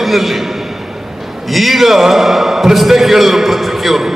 ಮೈಸೂರಿನಲ್ಲಿ ಈಗ ಪ್ರಶ್ನೆ ಕೇಳಿದ್ರು ಪತ್ರಿಕೆಯವರು,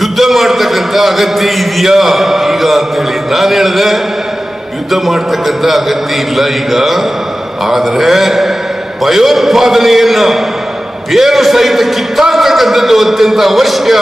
ಯುದ್ಧ ಮಾಡ್ತಕ್ಕಂಥ ಅಗತ್ಯ ಇದೆಯಾ ಈಗ ಅಂತೇಳಿ? ನಾನು ಹೇಳಿದೆ, ಯುದ್ಧ ಮಾಡ್ತಕ್ಕಂಥ ಅಗತ್ಯ ಇಲ್ಲ ಈಗ. ಆದರೆ ಭಯೋತ್ಪಾದನೆಯನ್ನ ಬೇರು ಸಹಿತ ಕಿತ್ತಾಡ್ತಕ್ಕಂಥದ್ದು ಅತ್ಯಂತ ಅವಶ್ಯ.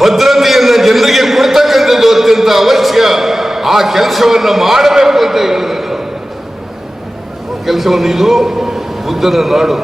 ಭದ್ರತೆಯನ್ನು ಜನರಿಗೆ ಕೊಡ್ತಕ್ಕಂಥದ್ದು ಅತ್ಯಂತ ಅವಶ್ಯ. ಆ ಕೆಲಸವನ್ನ ಮಾಡಬೇಕು ಅಂತ ಹೇಳಿದ್ರು ಕೆಲಸವನ್ನು ಇದು ಬುದ್ಧನ ನಾಡು.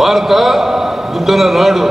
ಭಾರತ ಬುದ್ಧನ ನಾಡು.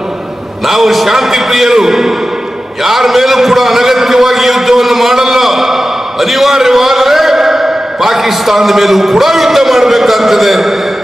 ನಾವು ಶಾಂತಿ ಪ್ರಿಯರು. ಯಾರ ಮೇಲೂ ಕೂಡ ಅನಗತ್ಯವಾಗಿ ಯುದ್ಧವನ್ನು ಮಾಡಲ್ಲ. ಅನಿವಾರ್ಯವಾದರೆ ಪಾಕಿಸ್ತಾನದ ಮೇಲೂ ಕೂಡ ಯುದ್ಧ ಮಾಡಬೇಕಾಗ್ತದೆ.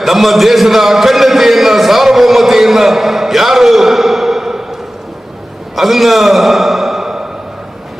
ನಮ್ಮ ದೇಶದ ಅಖಂಡತೆಯನ್ನ, ಸಾರ್ವಭೌಮತೆಯನ್ನ ಯಾರು ಅದನ್ನ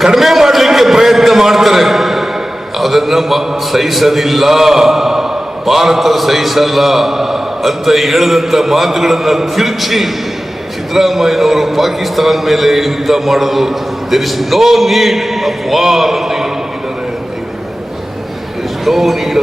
ಕಡಿಮೆ ಮಾಡಲಿಕ್ಕೆ ಪ್ರಯತ್ನ ಮಾಡ್ತಾರೆ. ಅದನ್ನ ಸಹಿಸಲಿಲ್ಲ. ಭಾರತ ಸಹಿಸಲ್ಲ. ಅಂತ ಹೇಳಿದಂತ ಮಾತುಗಳನ್ನ ತಿರುಚಿ ಸಿದ್ದರಾಮಯ್ಯನವರು ಪಾಕಿಸ್ತಾನ ಮೇಲೆ ಯುದ್ಧ ಮಾಡೋದು there is no need of war ಅಂತ ಹೇಳಿದ್ದಾರೆ. ದೇರ್ ಇಸ್ ನೋ ನೀಡ್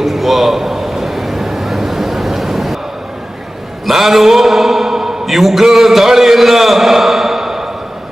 ನಾನು ಈ ಉಗ್ರರ ದಾಳಿಯನ್ನ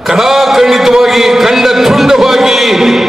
ಕಡಾಖಂಡಿತವಾಗಿ ಕಂಡ ತುಂಡವಾಗಿ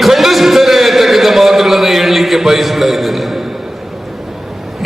ಖಂಡಿಸ್ತೇನೆ ತೆಗೆದ ಮಾತುಗಳನ್ನು ಹೇಳಲಿಕ್ಕೆ ಬಯಸ್ತಾ ಇದ್ದೇನೆ.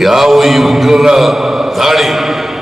ಯಾವ ಈ ಉಗ್ರರ ದಾಳಿ,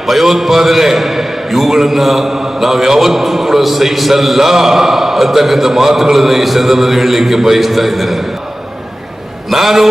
ಭಯೋತ್ಪಾದನೆ, ಇವುಗಳನ್ನ ನಾವು ಯಾವತ್ತೂ ಕೂಡ ಸಹಿಸಲ್ಲ ಅಂತಕ್ಕಂಥ ಮಾತುಗಳನ್ನು ಈ ಸಂದರ್ಭದಲ್ಲಿ ಹೇಳಲಿಕ್ಕೆ ಬಯಸ್ತಾ ಇದ್ದೇನೆ. ನಾನು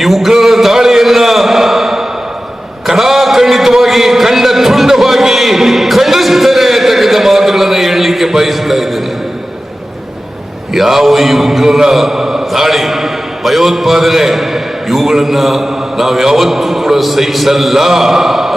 ಈ ಉಗ್ರರ ದಾಳಿಯನ್ನ ಕಡಾಖಂಡಿತವಾಗಿ ಕಂಡ ತುಂಡವಾಗಿ ಖಂಡಿಸ್ತೇನೆ ಅಂತಕ್ಕಂಥ ಮಾತುಗಳನ್ನು ಹೇಳಲಿಕ್ಕೆ ಬಯಸ್ತಾ ಇದ್ದೇನೆ. ಯಾವ ಈ ಉಗ್ರರ ದಾಳಿ, ಭಯೋತ್ಪಾದನೆ, ಇವುಗಳನ್ನ ನಾವು ಯಾವತ್ತೂ ಕೂಡ ಸಹಿಸಲ್ಲ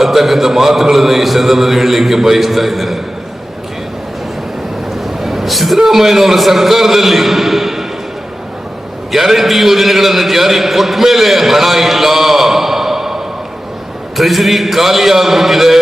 ಅಂತಕ್ಕಂಥ ಮಾತುಗಳನ್ನು ಈ ಸಂದರ್ಭದಲ್ಲಿ ಹೇಳಲಿಕ್ಕೆ ಬಯಸ್ತಾ ಇದ್ದೇನೆ. ಸಿದ್ದರಾಮಯ್ಯನವರ ಸರ್ಕಾರದಲ್ಲಿ ಗ್ಯಾರಂಟಿ ಯೋಜನೆಗಳನ್ನು ಜಾರಿ ಕೊಟ್ಟ ಮೇಲೆ ಹಣ ಇಲ್ಲ. ಟ್ರೆಜರಿ ಖಾಲಿಯಾಗ್ಬಿಟ್ಟಿದೆ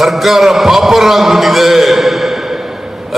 ಸರ್ಕಾರ ಪಾಪರ್ ಆಗ್ಬಿಟ್ಟಿದೆ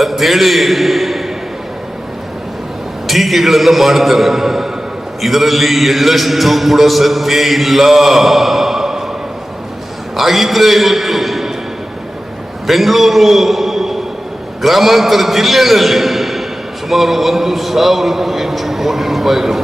ಅಂತೇಳಿ ಟೀಕೆಗಳನ್ನು ಮಾಡ್ತಾರೆ. ಇದರಲ್ಲಿ ಎಳ್ಳಷ್ಟು ಕೂಡ ಸತ್ಯ ಇಲ್ಲ. ಆಗಿದ್ರೆ ಇವತ್ತು ಬೆಂಗಳೂರು ಗ್ರಾಮಾಂತರ ಜಿಲ್ಲೆಯಲ್ಲಿ ಸುಮಾರು ಒಂದು ಸಾವಿರಕ್ಕೂ ಹೆಚ್ಚು ಕೋಟಿ ರೂಪಾಯಿಗಳು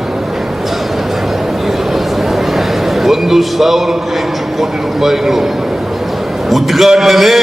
ಒಂದು ಸಾವಿರಕ್ಕೂ ಹೆಚ್ಚು ಕೋಟಿ ರೂಪಾಯಿಗಳು ಉದ್ಘಾಟನೆ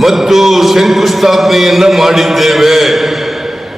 ಮತ್ತು ಶಂಕುಸ್ಥಾಪನೆಯನ್ನ ಮಾಡಿದ್ದೇವೆ.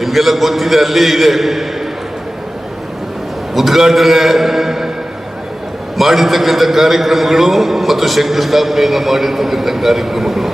ನಿಮಗೆಲ್ಲ ಗೊತ್ತಿದೆ, ಅಲ್ಲಿ ಇದೆ. ಉದ್ಘಾಟನೆ ಮಾಡಿರ್ತಕ್ಕಂಥ ಕಾರ್ಯಕ್ರಮಗಳು ಮತ್ತು ಶಂಕುಸ್ಥಾಪನೆಯನ್ನು ಮಾಡಿರ್ತಕ್ಕಂಥ ಕಾರ್ಯಕ್ರಮಗಳು.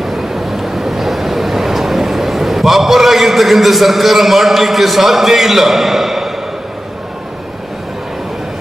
ಪಾಪರಾಗಿರ್ತಕ್ಕಂಥ ಸರ್ಕಾರ ಮಾಡಲಿಕ್ಕೆ ಸಾಧ್ಯ ಇಲ್ಲ.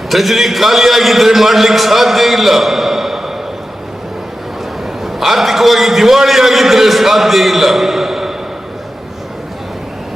ಟ್ರೆಜರಿ ಖಾಲಿಯಾಗಿದ್ರೆ ಮಾಡ್ಲಿಕ್ಕೆ ಸಾಧ್ಯ ಇಲ್ಲ. ಆರ್ಥಿಕವಾಗಿ ದಿವಾಳಿಯಾಗಿದ್ರೆ ಸಾಧ್ಯ ಇಲ್ಲ.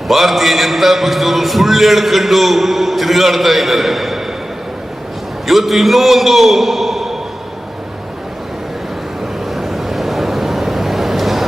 ಭಾರತೀಯ ಜನತಾ ಪಕ್ಷದವರು ಸುಳ್ಳು ಹೇಳ್ಕೊಂಡು ತಿರುಗಾಡ್ತಾ ಇದ್ದಾರೆ. ಇವತ್ತು ಇನ್ನೂ ಒಂದು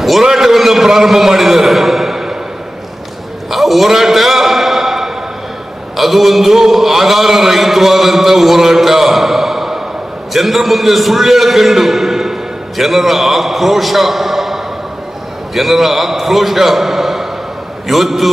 ಹೋರಾಟವನ್ನು ಪ್ರಾರಂಭ ಮಾಡಿದ್ದಾರೆ. ಆ ಹೋರಾಟ ಅದು ಒಂದು ಆಧಾರ ರಹಿತವಾದಂತ ಹೋರಾಟ. ಜನರ ಮುಂದೆ ಸುಳ್ಳು ಹೇಳ್ಕೊಂಡು ಜನರ ಆಕ್ರೋಶ ಜನರ ಆಕ್ರೋಶ. ಇವತ್ತು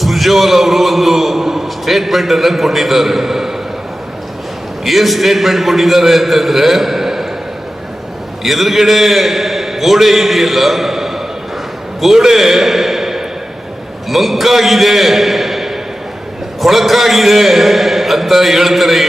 ಸುರ್ಜೇವಾಲ್ ಅವರು ಒಂದು ಸ್ಟೇಟ್ಮೆಂಟ್ ಅನ್ನು ಕೊಟ್ಟಿದ್ದಾರೆ. ಏನ್ ಸ್ಟೇಟ್ಮೆಂಟ್ ಕೊಟ್ಟಿದ್ದಾರೆ ಅಂತಂದ್ರೆ, ಎದುರುಗಡೆ ಗೋಡೆ ಇದೆಯಲ್ಲ, ಗೋಡೆ ಮಂಕಾಗಿದೆ, ಕೊಳಕಾಗಿದೆ ಅಂತ ಹೇಳ್ತಾರೆ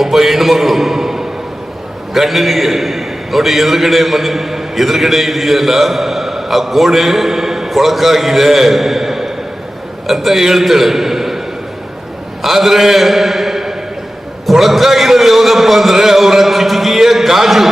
ಒಬ್ಬ ಹೆಣ್ಮಗಳು. ಗಂಡನಿಗೆ, ನೋಡಿ ಎದುರುಗಡೆ ಮನೆ, ಎದುರುಗಡೆ ಇದೆಯಲ್ಲ, ಆ ಗೋಡೆ ಕೊಳಕಾಗಿದೆ ಅಂತ ಹೇಳ್ತಾಳೆ. ಆದ್ರೆ ಕೊಳಕಾಗಿರೋದು ಯಾವುದಪ್ಪ ಅಂದ್ರೆ ಅವರ ಕಿಟಕಿಯ ಗಾಜು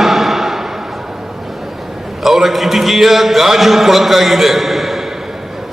ಅವರ ಕಿಟಕಿಯ ಗಾಜು ಕೊಳಕಾಗಿದೆ.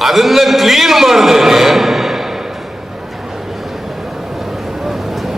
ಅದನ್ನ ಕ್ಲೀನ್ ಮಾಡಿದೇನೆ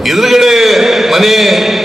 ಎದುರುಗಡೆ ಮನೆ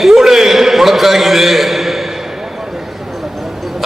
ಕೂಡೆ ಕೊಳಕಾಗಿದೆ.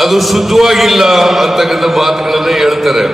ಅದು ಶುದ್ಧವಾಗಿಲ್ಲ ಅಂತಕ್ಕಂಥ ಮಾತುಗಳನ್ನ ಹೇಳ್ತಾರೆ.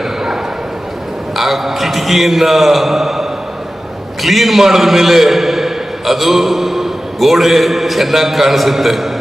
ಆ ಕಿಟಕಿಯನ್ನ ಕ್ಲೀನ್ ಮಾಡಿದ ಮೇಲೆ ಅದು ಗೋಡೆ ಚೆನ್ನಾಗಿ ಕಾಣಿಸುತ್ತೆ.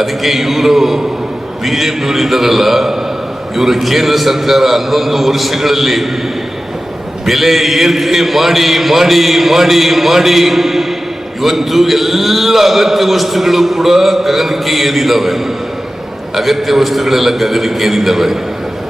ಅದಕ್ಕೆ ಇವರು ಬಿಜೆಪಿಯವರು ಇದ್ದಾರಲ್ಲ, ಇವರು ಕೇಂದ್ರ ಸರ್ಕಾರ ಹನ್ನೊಂದು ವರ್ಷಗಳಲ್ಲಿ ಬೆಲೆ ಏರಿಕೆ ಮಾಡಿ ಮಾಡಿ ಮಾಡಿ ಮಾಡಿ, ಇವತ್ತು ಎಲ್ಲ ಅಗತ್ಯ ವಸ್ತುಗಳು ಕೂಡ ಗಗನಕ್ಕೆ ಏರಿದ್ದಾವೆ ಅಗತ್ಯ ವಸ್ತುಗಳೆಲ್ಲ ಗಗನಕ್ಕೆ ಏರಿದ್ದಾವೆ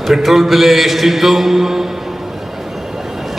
ಪೆಟ್ರೋಲ್ ಬೆಲೆ ಎಷ್ಟಿತ್ತು?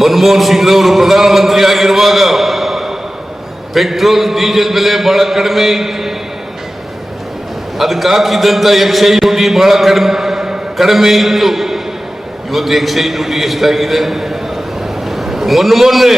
ಮನಮೋಹನ್ ಸಿಂಗ್ ಅವರು ಪ್ರಧಾನಮಂತ್ರಿ ಆಗಿರುವಾಗ ಪೆಟ್ರೋಲ್, ಡೀಸೆಲ್ ಬೆಲೆ ಬಹಳ ಕಡಿಮೆ ಅದಕ್ಕೆ ಹಾಕಿದಂತ ಎಕ್ಸೈಸ್ ಡ್ಯೂಟಿ ಬಹಳ ಕಡಿಮೆ ಕಡಿಮೆ ಇತ್ತು. ಇವತ್ತು ಎಕ್ಸೈಸ್ ಡ್ಯೂಟಿ ಎಷ್ಟಾಗಿದೆ? ಮೊನ್ನೆ ಮೊನ್ನೆ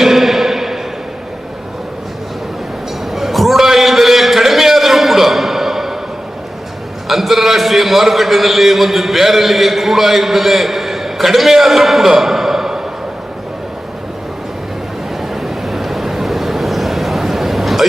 ಕ್ರೂಡ್ ಆಯಿಲ್ ಬೆಲೆ ಕಡಿಮೆ ಆದರೂ ಕೂಡ ಅಂತಾರಾಷ್ಟ್ರೀಯ ಮಾರುಕಟ್ಟೆನಲ್ಲಿ ಒಂದು ಬ್ಯಾರೆಲ್ಗೆ ಕ್ರೂಡ್ ಆಯಿಲ್ ಬೆಲೆ ಕಡಿಮೆ ಆದರೂ ಕೂಡ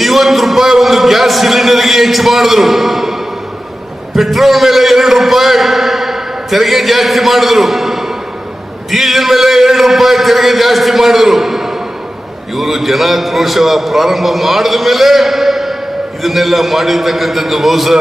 ಐವತ್ತು ರೂಪಾಯಿ ಒಂದು ಗ್ಯಾಸ್ ಸಿಲಿಂಡರ್ಗೆ ಹೆಚ್ಚು ಮಾಡಿದ್ರು. ಪೆಟ್ರೋಲ್ ಮೇಲೆ ಎರಡು ರೂಪಾಯಿ ತೆರಿಗೆ ಜಾಸ್ತಿ ಮಾಡಿದ್ರು. ಡೀಸೆಲ್ ಮೇಲೆ ಎರಡು ರೂಪಾಯಿ ತೆರಿಗೆ ಜಾಸ್ತಿ ಮಾಡಿದ್ರು. ಇವರು ಜನಾಕ್ರೋಶ ಪ್ರಾರಂಭ ಮಾಡಿದ ಮೇಲೆ ಇದನ್ನೆಲ್ಲ ಮಾಡಿರ್ತಕ್ಕಂಥದ್ದು ಬಹುಶಃ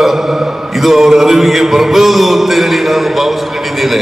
ಇದು ಅವರ ಅರಿವಿಗೆ ಬರಬಹುದು ಅಂತ ಹೇಳಿ ನಾನು ಭಾವಿಸ್ಕೊಂಡಿದ್ದೇನೆ.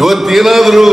ಇವತ್ತೇನಾದರೂ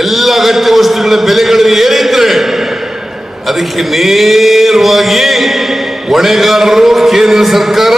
ಎಲ್ಲ ಅಗತ್ಯ ವಸ್ತುಗಳ ಬೆಲೆಗಳು ಏರಿದ್ರೆ ಅದಕ್ಕೆ ನೇರವಾಗಿ ಹೊಣೆಗಾರರು, ಕೇಂದ್ರ ಸರ್ಕಾರ,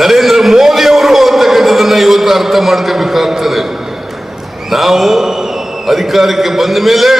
ನರೇಂದ್ರ ಮೋದಿ ಅವರು ಅಂತಕ್ಕಂಥದ್ದನ್ನ ಇವತ್ತು ಅರ್ಥ ಮಾಡ್ಕೋಬೇಕಾಗ್ತದೆ. ನಾವು ಅಧಿಕಾರಕ್ಕೆ ಬಂದ ಮೇಲೆ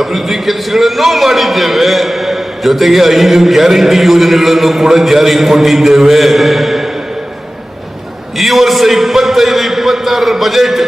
ಅಭಿವೃದ್ಧಿ ಕೆಲಸಗಳನ್ನು ಮಾಡಿದ್ದೇವೆ. ಜೊತೆಗೆ ಐದು ಗ್ಯಾರಂಟಿ ಯೋಜನೆಗಳನ್ನು ಕೂಡ ಜಾರಿಗೆ ಕೊಟ್ಟಿದ್ದೇವೆ. ಈ ವರ್ಷ ಇಪ್ಪತ್ತೈದು, ಇಪ್ಪತ್ತಾರರ ಬಜೆಟ್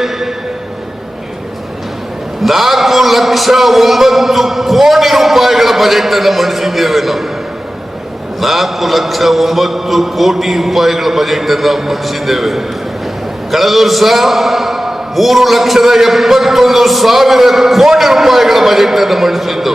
ನಾಲ್ಕು ಲಕ್ಷ ಒಂಬತ್ತು ಕೋಟಿ ರೂಪಾಯಿಗಳ ಬಜೆಟ್ ಅನ್ನು ಮಂಡಿಸಿದ್ದೇವೆ ನಾವು. ನಾಲ್ಕು ಲಕ್ಷ ಒಂಬತ್ತು ಕೋಟಿ ರೂಪಾಯಿಗಳ ಬಜೆಟ್ ಅನ್ನು ಮಂಡಿಸಿದ್ದೇವೆ ಕಳೆದ ವರ್ಷ ಮೂರು ಲಕ್ಷದ ಎಪ್ಪತ್ತೊಂದು ಸಾವಿರ ಕೋಟಿ ರೂಪಾಯಿಗಳ ಬಜೆಟ್ ಅನ್ನು ಮಂಡಿಸಿದ್ದು.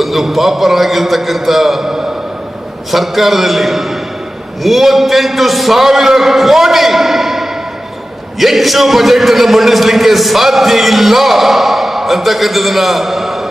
ಒಂದು ಪಾಪರಾಗಿರ್ತಕ್ಕಂಥ ಸರ್ಕಾರದಲ್ಲಿ ಮೂವತ್ತೆಂಟು ಸಾವಿರ ಕೋಟಿ ಹೆಚ್ಚು ಬಜೆಟ್ ಅನ್ನು ಮಂಡಿಸಲಿಕ್ಕೆ ಸಾಧ್ಯ ಇಲ್ಲ ಅಂತಕ್ಕಂಥದನ್ನ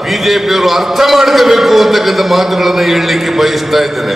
ಬಿಜೆಪಿಯವರು ಅರ್ಥ ಮಾಡ್ಕೋಬೇಕು ಅಂತಕ್ಕಂಥ ಮಾತುಗಳನ್ನು ಹೇಳಲಿಕ್ಕೆ ಬಯಸ್ತಾ ಇದ್ದೇನೆ.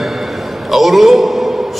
ಅವರು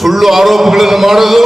ಸುಳ್ಳು ಆರೋಪಗಳನ್ನು ಮಾಡೋದು,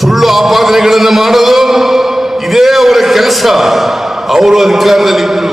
ಸುಳ್ಳು ಆಪಾದನೆಗಳನ್ನು ಮಾಡೋದು, ಇದೇ ಅವರ ಕೆಲಸ. ಅವರು ಅಧಿಕಾರದಲ್ಲಿದ್ದರು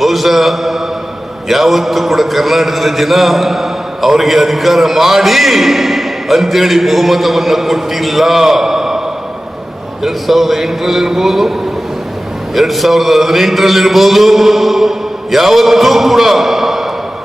ಬಹುಶಃ ಯಾವತ್ತೂ ಕೂಡ ಕರ್ನಾಟಕದ ಜನ ಅವರಿಗೆ ಅಧಿಕಾರ ಮಾಡಿ ಅಂತೇಳಿ ಬಹುಮತವನ್ನು ಕೊಟ್ಟಿಲ್ಲ. ಎರಡು ಸಾವಿರದ ಎಂಟರಲ್ಲಿ ಇರ್ಬೋದು. ಎರಡ್ ಸಾವಿರದ ಹದಿನೆಂಟರಲ್ಲಿರ್ಬೋದು, ಯಾವತ್ತೂ ಕೂಡ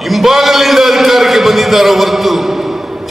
ಹಿಂಭಾಗಲಿಂದ ಅಧಿಕಾರಕ್ಕೆ ಬಂದಿದ್ದಾರೆ ಹೊರತು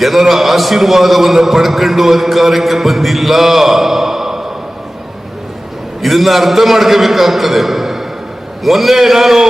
ಜನರ ಆಶೀರ್ವಾದವನ್ನು ಪಡ್ಕೊಂಡು ಅಧಿಕಾರಕ್ಕೆ ಬಂದಿಲ್ಲ. ಇದನ್ನ ಅರ್ಥ ಮಾಡ್ಕೋಬೇಕಾಗ್ತದೆ. ಮೊನ್ನೆ ನಾನು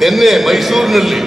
ನಿನ್ನೆ ಮೈಸೂರಿನಲ್ಲಿ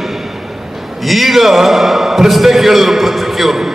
ಈಗ ಪ್ರಶ್ನೆ ಕೇಳಿದ್ರು ಪತ್ರಿಕೆಯವರು,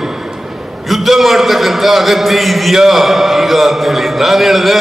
ಯುದ್ಧ ಮಾಡ್ತಕ್ಕಂಥ ಅಗತ್ಯ ಇದೆಯಾ? ಈಗ ಅಂತೇಳಿ. ನಾನು ಹೇಳಿದೆ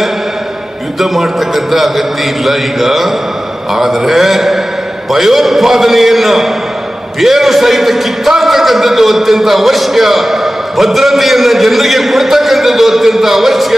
ಯುದ್ಧ ಮಾಡ್ತಕ್ಕಂಥ ಅಗತ್ಯ ಇಲ್ಲ ಈಗ. ಆದರೆ ಭಯೋತ್ಪಾದನೆಯನ್ನು ಬೇರು ಸಹಿತ ಕಿತ್ತಾಡ್ತಕ್ಕಂಥದ್ದು ಅತ್ಯಂತ ಅವಶ್ಯ. ಭದ್ರತೆಯನ್ನು ಜನರಿಗೆ ಕೊಡ್ತಕ್ಕಂಥದ್ದು ಅತ್ಯಂತ ಅವಶ್ಯ.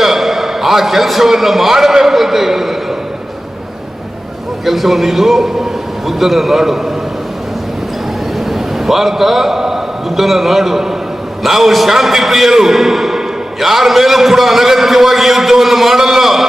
ಆ ಕೆಲಸವನ್ನು ಮಾಡಬೇಕು ಅಂತ ಹೇಳಿದ್ರು ನಾನು. ಕೆಲಸವನ್ನು ಇದು ಬುದ್ಧನ ನಾಡು. ಭಾರತ ಬುದ್ಧನ ನಾಡು. ನಾವು ಶಾಂತಿ ಪ್ರಿಯರು ಯಾರ ಮೇಲೂ ಕೂಡ ಅನಗತ್ಯವಾಗಿ ಯುದ್ಧವನ್ನು ಮಾಡಲ್ಲ.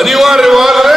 ಅನಿವಾರ್ಯವಾದರೆ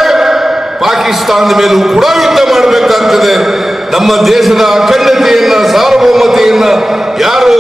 ಪಾಕಿಸ್ತಾನದ ಮೇಲೂ ಕೂಡ ಯುದ್ಧ ಮಾಡಬೇಕಾಗ್ತದೆ. ನಮ್ಮ ದೇಶದ ಅಖಂಡತೆಯನ್ನ, ಸಾರ್ವಭೌಮತೆಯನ್ನ ಯಾರು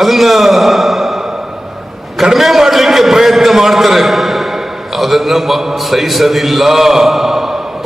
ಅದನ್ನ ಕಡಿಮೆ ಮಾಡಲಿಕ್ಕೆ ಪ್ರಯತ್ನ ಮಾಡ್ತಾರೆ. ಅದನ್ನ ಸಹಿಸದಿಲ್ಲ ಸಹಿಸಲಿಲ್ಲ,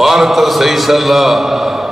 ಭಾರತ ಸಹಿಸಲ್ಲ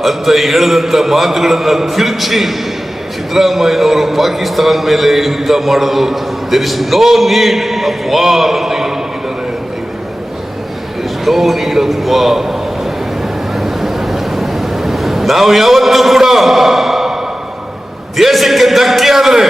ಅಂತ ಹೇಳಿದಂತ ಮಾತುಗಳನ್ನ ತಿರುಚಿ ಸಿದ್ದರಾಮಯ್ಯನವರು ಪಾಕಿಸ್ತಾನ ಮೇಲೆ ಯುದ್ಧ ಮಾಡೋದು there is no need of war ಅಂತ ನೋ ನೀಡ್ ನಾವು ಯಾವತ್ತೂ ಕೂಡ ದೇಶಕ್ಕೆ ಧಕ್ಕೆ ಆದರೆ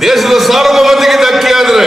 ದೇಶದ ಸಾರ್ವಭೌಮತೆಗೆ ಧಕ್ಕೆ ಆದರೆ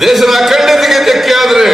ದೇಶದ ಅಖಂಡತೆಗೆ ಧಕ್ಕೆ ಆದರೆ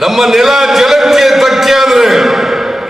ನಮ್ಮ ನೆಲ ಜಲಕ್ಕೆ ಧಕ್ಕೆ ಆದರೆ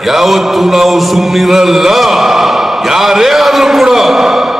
ಯಾವತ್ತೂ ನಾವು ಸುಮ್ಮನಿರಲ್ಲ ಯಾರೇ ಆದರೂ ಕೂಡ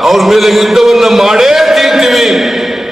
ಅವ್ರ ಮೇಲೆ ಯುದ್ಧವನ್ನು ಮಾಡೇ ತೀರ್ತೀವಿ.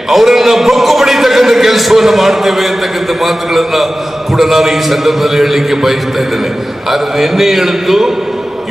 ಅವರನ್ನ ಬೊಕ್ಕು ಇರ್ತಕ್ಕಂಥ ಕೆಲಸವನ್ನು ಮಾಡ್ತೇವೆ ಅಂತಕ್ಕಂಥ ಮಾತುಗಳನ್ನು ಕೂಡ ನಾನು ಈ ಸಂದರ್ಭದಲ್ಲಿ ಹೇಳಲಿಕ್ಕೆ ಬಯಸ್ತಾ ಇದ್ದೇನೆ. ಆದರೆ ನಿನ್ನೆ ಹೇಳಿದ್ದು,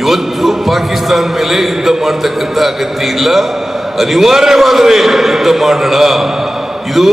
ಇವತ್ತು ಪಾಕಿಸ್ತಾನ ಮೇಲೆ ಯುದ್ಧ ಮಾಡ್ತಕ್ಕಂಥ ಅಗತ್ಯ ಇಲ್ಲ. ಅನಿವಾರ್ಯವಾದರೆ ಯುದ್ಧ ಮಾಡೋಣ. ಇದು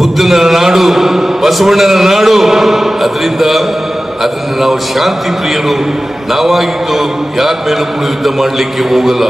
ಬುದ್ಧನ ನಾಡು, ಬಸವಣ್ಣನ ನಾಡು. ಅದರಿಂದ ಅದನ್ನು ನಾವು ಶಾಂತಿ ಪ್ರಿಯರು ನಾವಾಗಿದ್ದು ಯಾರ ಮೇಲೂ ಕೂಡ ಯುದ್ಧ ಮಾಡಲಿಕ್ಕೆ ಹೋಗಲ್ಲ.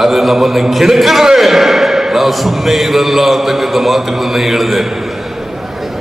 ಆದರೆ ನಮ್ಮನ್ನು ಕೆಣಕಿದ್ರೆ ಸುಮ್ಮನೆ ಇರಲ್ಲ ಅಂತಕ್ಕಂಥ ಮಾತುಗಳನ್ನು ಹೇಳಿದೆ.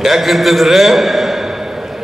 ಯಾಕಂತಂದ್ರೆ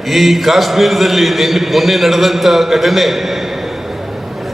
ಈ ಕಾಶ್ಮೀರದಲ್ಲಿ ನಿನ್ನೆ ಮೊನ್ನೆ ನಡೆದಂತ ಘಟನೆ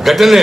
ಘಟನೆ,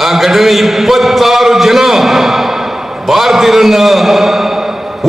ಆ ಘಟನೆ ಇಪ್ಪತ್ತಾರು ಜನ ಭಾರತೀಯರನ್ನ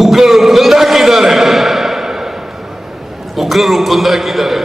ಉಗ್ರರು ಕೊಂದಾಕಿದ್ದಾರೆ. ಉಗ್ರರು ಕೊಂದಾಕಿದ್ದಾರೆ.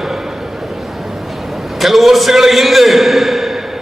ಕೆಲವು ವರ್ಷಗಳ ಹಿಂದೆ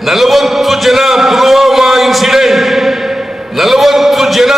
ನಲವತ್ತು ಜನ ಪುಲ್ವಾಮಾ ನಲವತ್ತು ಜನ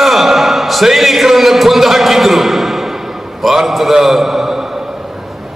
ಸೈನಿಕರನ್ನು ಕೊಂದು ಹಾಕಿದ್ರು. ಭಾರತದ,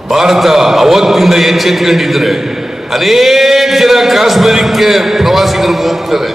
ಭಾರತ ಅವತ್ತಿಂದ ಎಚ್ಚೆತ್ಕೊಂಡಿದ್ರೆ ಅನೇಕ ಜನ ಕಾಶ್ಮೀರಕ್ಕೆ ಪ್ರವಾಸಿಗರು ಹೋಗ್ತಾರೆ.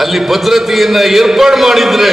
ಅಲ್ಲಿ ಭದ್ರತೆಯನ್ನ ಏರ್ಪಾಡು ಮಾಡಿದ್ರೆ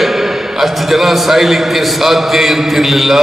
ಅಷ್ಟು ಜನ ಸಾಯ್ಲಿಕ್ಕೆ ಸಾಧ್ಯ ಇರ್ತಿರ್ಲಿಲ್ಲ.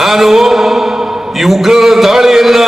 ನಾನು ಈ ಉಗ್ರರ ದಾಳಿಯನ್ನ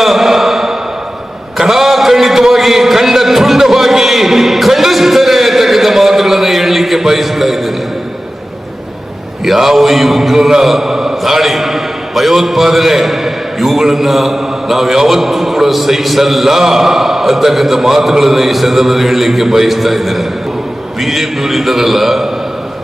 ಕಡಾಖಂಡಿತವಾಗಿ ಕಂಡ ತುಂಡವಾಗಿ ಹೇಳಲಿಕ್ಕೆ ಬಯಸ್ತಾ ಇದ್ದೇನೆ. ಯಾವ ಈ ಉಗ್ರರ ದಾಳಿ, ಭಯೋತ್ಪಾದನೆ, ಇವುಗಳನ್ನ ನಾವು ಯಾವತ್ತೂ ಕೂಡ ಸಹಿಸಲ್ಲ ಅಂತಕ್ಕಂಥ ಮಾತುಗಳನ್ನು ಈ ಸಂದರ್ಭದಲ್ಲಿ ಹೇಳಲಿಕ್ಕೆ ಬಯಸ್ತಾ ಇದ್ದೇನೆ. ಬಿಜೆಪಿಯವರು ಇದ್ದಾರಲ್ಲ,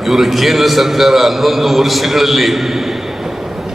ಇವರು ಕೇಂದ್ರ ಸರ್ಕಾರ ಹನ್ನೊಂದು ವರ್ಷಗಳಲ್ಲಿ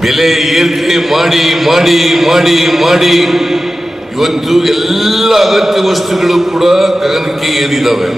ಬೆಲೆ ಏರಿಕೆ ಮಾಡಿ ಮಾಡಿ ಮಾಡಿ ಮಾಡಿ ಇವತ್ತು ಎಲ್ಲ ಅಗತ್ಯ ವಸ್ತುಗಳು ಕೂಡ ಗಗನಕ್ಕೆ ಏರಿದಾವೆ.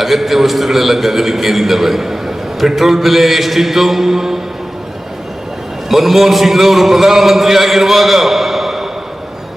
ಅಗತ್ಯ ವಸ್ತುಗಳೆಲ್ಲ ಗಗನಕ್ಕೇರಿದ್ದಾವೆ ಪೆಟ್ರೋಲ್ ಬೆಲೆ ಎಷ್ಟಿತ್ತು? ಮನಮೋಹನ್ ಸಿಂಗ್ ಅವರು ಪ್ರಧಾನಮಂತ್ರಿ ಆಗಿರುವಾಗ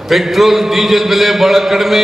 ಪೆಟ್ರೋಲ್, ಡೀಸೆಲ್ ಬೆಲೆ ಬಹಳ ಕಡಿಮೆ.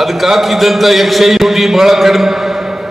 ಅದಕ್ಕೆ ಹಾಕಿದ್ದಂತ ಎಕ್ಸೈಸ್ ಡ್ಯೂಟಿ ಬಹಳ ಕಡಿಮೆ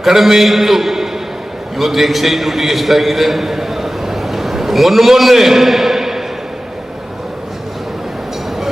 ಕಡಿಮೆ ಇತ್ತು. ಇವತ್ತು ಎಕ್ಸೈಸ್ ಡ್ಯೂಟಿ ಎಷ್ಟಾಗಿದೆ? ಮೊನ್ನೆ ಮೊನ್ನೆ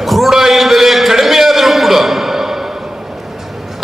ಕ್ರೂಡ್ ಆಯಿಲ್ ಬೆಲೆ ಕಡಿಮೆ ಆದರೂ ಕೂಡ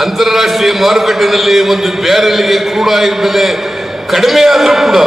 ಅಂತಾರಾಷ್ಟ್ರೀಯ ಮಾರುಕಟ್ಟೆಯಲ್ಲಿ ಒಂದು ಬ್ಯಾರೆಲ್ಗೆ ಕ್ರೂಡ್ ಆಯಿಲ್ ಬೆಲೆ ಕಡಿಮೆ ಆದರೂ ಕೂಡ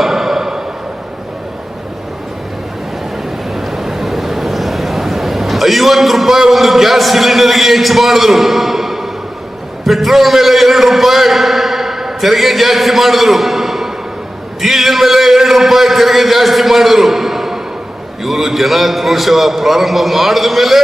ಐವತ್ತು ರೂಪಾಯಿ ಒಂದು ಗ್ಯಾಸ್ ಸಿಲಿಂಡರ್ಗೆ ಹೆಚ್ಚು ಮಾಡಿದ್ರು. ಪೆಟ್ರೋಲ್ ಮೇಲೆ ಎರಡು ರೂಪಾಯಿ ತೆರಿಗೆ ಜಾಸ್ತಿ ಮಾಡಿದ್ರು. ಡೀಸೆಲ್ ಮೇಲೆ ಎರಡು ರೂಪಾಯಿ ತೆರಿಗೆ ಜಾಸ್ತಿ ಮಾಡಿದ್ರು. ಇವರು ಜನಾಕ್ರೋಶ ಪ್ರಾರಂಭ ಮಾಡಿದ ಮೇಲೆ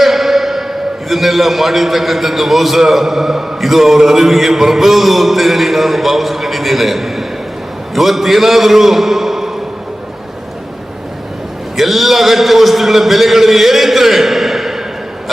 ಇದನ್ನೆಲ್ಲ ಮಾಡಿರ್ತಕ್ಕಂಥದ್ದು ಬಹುಶಃ ಇದು ಅವರ ಅರಿವಿಗೆ ಬರಬಹುದು ಅಂತ ಹೇಳಿ ನಾನು ಭಾವಿಸ್ಕೊಂಡಿದ್ದೇನೆ. ಇವತ್ತೇನಾದರೂ ಎಲ್ಲ ಅಗತ್ಯ ವಸ್ತುಗಳ ಬೆಲೆಗಳು ಏನಿದ್ರೆ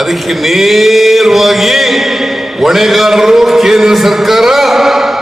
ಅದಕ್ಕೆ ನೇರವಾಗಿ ಹೊಣೆಗಾರರು, ಕೇಂದ್ರ ಸರ್ಕಾರ,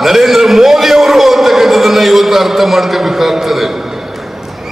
ನರೇಂದ್ರ ಮೋದಿ ಅವರು ಅಂತಕ್ಕಂಥದ್ದನ್ನ ಇವತ್ತು ಅರ್ಥ ಮಾಡ್ಕೋಬೇಕಾಗ್ತದೆ.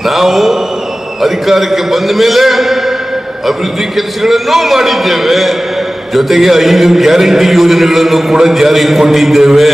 ನಾವು ಅಧಿಕಾರಕ್ಕೆ ಬಂದ ಮೇಲೆ ಅಭಿವೃದ್ಧಿ ಕೆಲಸಗಳನ್ನು ಮಾಡಿದ್ದೇವೆ. ಜೊತೆಗೆ ಐದು ಗ್ಯಾರಂಟಿ ಯೋಜನೆಗಳನ್ನು ಕೂಡ ಜಾರಿಗೆ ಕೊಟ್ಟಿದ್ದೇವೆ.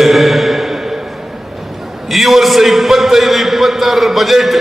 ಈ ವರ್ಷ ಇಪ್ಪತ್ತೈದು, ಇಪ್ಪತ್ತಾರರ ಬಜೆಟ್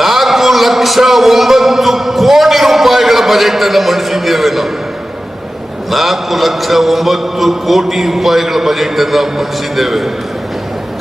ನಾಲ್ಕು ಲಕ್ಷ ಒಂಬತ್ತು ಕೋಟಿ ರೂಪಾಯಿಗಳ ಬಜೆಟ್ ಅನ್ನು ಮಂಡಿಸಿದ್ದೇವೆ ನಾವು. ನಾಲ್ಕು ಲಕ್ಷ ಒಂಬತ್ತು ಕೋಟಿ ರೂಪಾಯಿಗಳ ಬಜೆಟ್ ಅನ್ನು ಮಂಡಿಸಿದ್ದೇವೆ.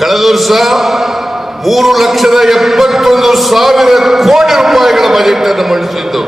ಕಳೆದ ವರ್ಷ ಮೂರು ಲಕ್ಷದ ಎಪ್ಪತ್ತೊಂದು ಸಾವಿರ ಕೋಟಿ ರೂಪಾಯಿಗಳ ಬಜೆಟ್ ಅನ್ನು ಮಂಡಿಸಿದ್ದು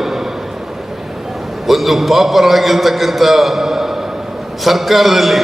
ಒಂದು ಪಾಪರಾಗಿರ್ತಕ್ಕಂಥ ಸರ್ಕಾರದಲ್ಲಿ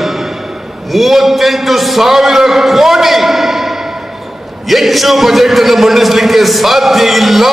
ಮೂವತ್ತೆಂಟು ಸಾವಿರ ಕೋಟಿ ಹೆಚ್ಚು ಬಜೆಟ್ ಅನ್ನು ಮಂಡಿಸಲಿಕ್ಕೆ ಸಾಧ್ಯ ಇಲ್ಲ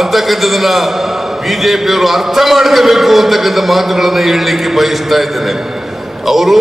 ಅಂತಕ್ಕಂಥದನ್ನ ಬಿಜೆಪಿಯವರು ಅರ್ಥ ಮಾಡ್ಕೋಬೇಕು ಅಂತಕ್ಕಂಥ ಮಾತುಗಳನ್ನು ಹೇಳಲಿಕ್ಕೆ ಬಯಸ್ತಾ ಇದ್ದೇನೆ. ಅವರು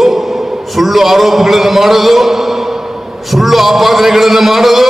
ಸುಳ್ಳು ಆರೋಪಗಳನ್ನು ಮಾಡೋದು, ಸುಳ್ಳು ಆಪಾದನೆಗಳನ್ನು ಮಾಡೋದು,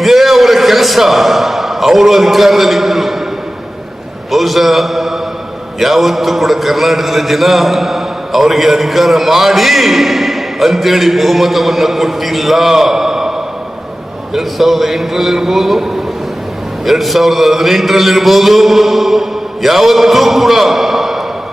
ಇದೇ ಅವರ ಕೆಲಸ. ಅವರು ಅಧಿಕಾರದಲ್ಲಿ ಬಹುಶಃ ಯಾವತ್ತೂ ಕೂಡ ಕರ್ನಾಟಕದ ಜನ ಅವರಿಗೆ ಅಧಿಕಾರ ಮಾಡಿ ಅಂತೇಳಿ ಬಹುಮತವನ್ನು ಕೊಟ್ಟಿಲ್ಲ. ಎರಡ್ ಸಾವಿರದ ಎಂಟರಲ್ಲಿ ಇರ್ಬೋದು ಎರಡ್ ಸಾವಿರದ ಹದಿನೆಂಟರಲ್ಲಿ ಇರ್ಬೋದು ಯಾವತ್ತೂ ಕೂಡ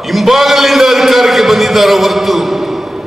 ಹಿಂಭಾಗಲಿಂದ ಅಧಿಕಾರಕ್ಕೆ ಬಂದಿದ್ದಾರೆ ಹೊರತು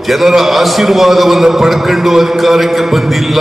ಜನರ ಆಶೀರ್ವಾದವನ್ನು ಪಡ್ಕೊಂಡು ಅಧಿಕಾರಕ್ಕೆ ಬಂದಿಲ್ಲ.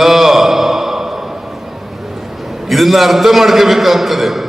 ಇದನ್ನ ಅರ್ಥ ಮಾಡ್ಕೋಬೇಕಾಗ್ತದೆ.